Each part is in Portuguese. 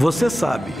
Você sabe,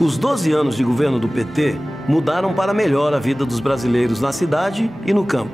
os 12 anos de governo do PT mudaram para melhor a vida dos brasileiros na cidade e no campo.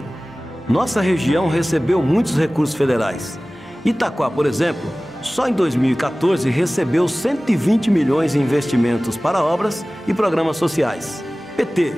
Nossa região recebeu muitos recursos federais. Itaquá, por exemplo, só em 2014 recebeu 120 milhões em investimentos para obras e programas sociais. PT,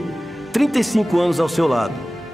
35 anos ao seu lado.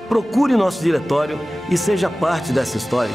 Procure nosso diretório e seja parte dessa história.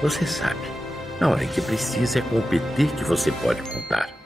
Você sabe, na hora que precisa é com o PT que você pode contar.